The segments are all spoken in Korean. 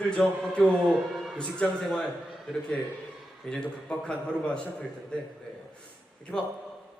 힘들죠. 학교 그 직장 생활 이렇게 굉장히 또 각박한 하루가 시작될 텐데 네. 이렇게 막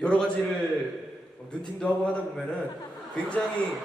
여러 가지를 뭐 눈팅도 하고 하다 보면은 굉장히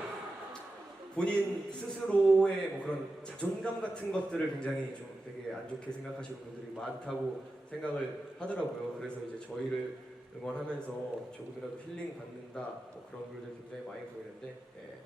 본인 스스로의 뭐 그런 자존감 같은 것들을 굉장히 좀 되게 안 좋게 생각하시는 분들이 많다고 생각을 하더라고요. 그래서 이제 저희를 응원하면서 조금이라도 힐링 받는다 뭐 그런 분들 굉장히 많이 보이는데 예.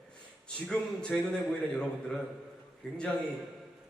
지금 제 눈에 보이는 여러분들은 굉장히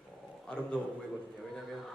어, 아름다워 보이거든요. 왜냐면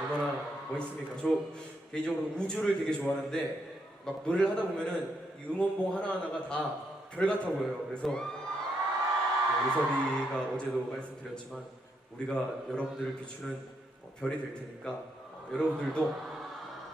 얼마나 멋있습니까? 저 개인적으로 우주를 되게 좋아하는데 막 노래를 하다 보면은 이 응원봉 하나하나가 다 별 같아 보여요. 그래서 네, 유섭이가 어제도 말씀드렸지만 우리가 여러분들을 비추는 어, 별이 될 테니까 어, 여러분들도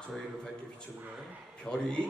저희를 밝게 비춰주는 별이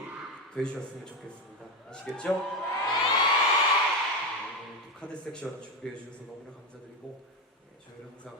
되주셨으면 좋겠습니다. 아시겠죠? 네, 카드 섹션 준비해 주셔서 너무나 감사드리고 네, 저희를 항상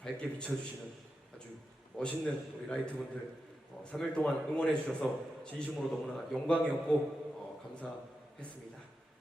밝게 비춰주시는 아주 멋있는 우리 라이트분들 어, 3일 동안 응원해 주셔서 진심으로 너무나 영광이었고 어, 감사했습니다.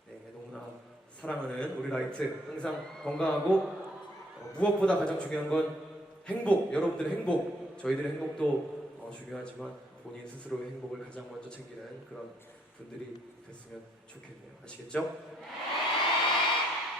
네, 너무나 사랑하는 우리 라이트 항상 건강하고 어, 무엇보다 가장 중요한 건 행복, 여러분들의 행복, 저희들의 행복도 어, 중요하지만 본인 스스로의 행복을 가장 먼저 챙기는 그런 분들이 됐으면 좋겠네요. 아시겠죠?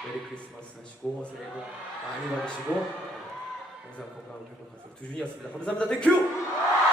메리 크리스마스 하시고 새해 복 많이 받으시고 어, 항상 건강하고 행복하세요. 두준이었습니다. 감사합니다. 땡큐!